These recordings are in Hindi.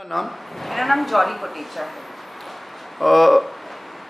आपका नाम? मेरा नाम जॉली कोटेचा है।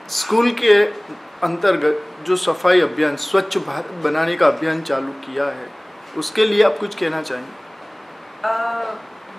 स्कूल के अंतर्गत जो सफ़ाई अभियान स्वच्छ भारत बनाने का अभियान चालू किया है उसके लिए आप कुछ कहना चाहेंगे?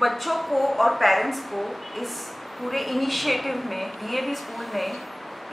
बच्चों को और पेरेंट्स को इस पूरे इनिशिएटिव में डीएवी स्कूल ने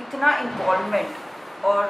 इतना इन्वॉल्वमेंट और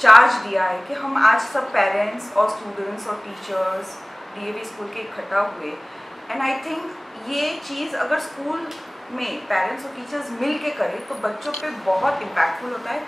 चार्ज दिया है कि हम आज सब पेरेंट्स और स्टूडेंट्स और टीचर्स डीएवी स्कूल के इकट्ठा हुए। एंड आई थिंक ये चीज़ अगर स्कूल में पेरेंट्स और टीचर्स मिल के करें तो बच्चों पे बहुत इम्पैक्टफुल होता है।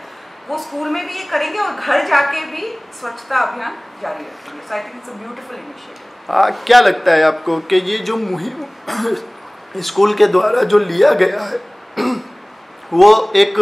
वो स्कूल में भी ये करेंगे और घर जाके भी स्वच्छता अभियान जारी रखेंगे। So I think it's a beautiful initiative हाँ क्या लगता है आपको कि ये जो मुहिम स्कूल के द्वारा जो लिया गया है वो एक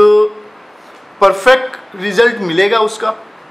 परफेक्ट रिज़ल्ट मिलेगा उसका?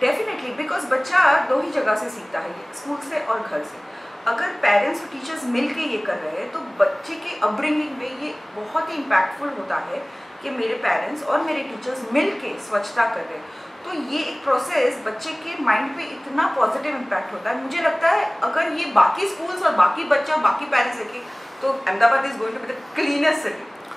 डेफिनेटली बिकॉज़ बच्चा दो ही जगह से सीखता है स्कूल से और घर से। अगर पेरेंट्स और टीचर्स मिल के ये कर रहे हैं तो बच्चे के अपब्रिंगिंग में ये बहुत ही इम्पैक्टफुल होता है कि मेरे पेरेंट्स और मेरे टीचर्स मिल के स्वच्छता कर रहे हैं। तो ये एक प्रोसेस बच्चे के माइंड पे इतना पॉजिटिव इम्पैक्ट होता है। मुझे लगता है अगर ये बाकी स्कूल्स और बाकी बच्चे और बाकी पेरेंट्स देखें तो Ahmedabad is going to be the cleanest city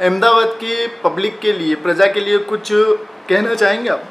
Ahmedabad के पब्लिक के लिए प्रजा के लिए कुछ कहना चाहेंगे आप?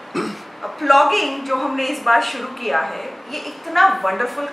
प्लॉगिंग जो हमने इस बार शुरू किया है ये इतना वंडरफुल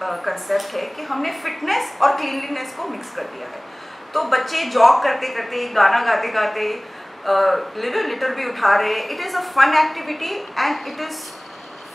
कंसेप्ट है कि हमने फिटनेस और क्लीनलीनेस को मिक्स कर दिया है। तो बच्चे जॉग करते करते गाना गाते गाते लिटिल लिटर भी उठा रहे it is a fun activity and it is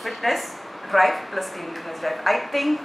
fitness drive plus cleanliness drive I think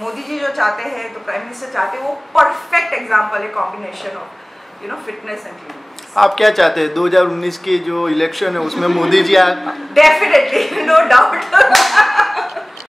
Modi ji जो चाहते हैं तो प्राइम मिनिस्टर चाहते हैं वो परफेक्ट एग्ज़ाम्पल है combination of you know fitness and cleanliness आप क्या चाहते हैं? 2019 की जो इलेक्शन है उसमें Modi ji uh definitely no doubt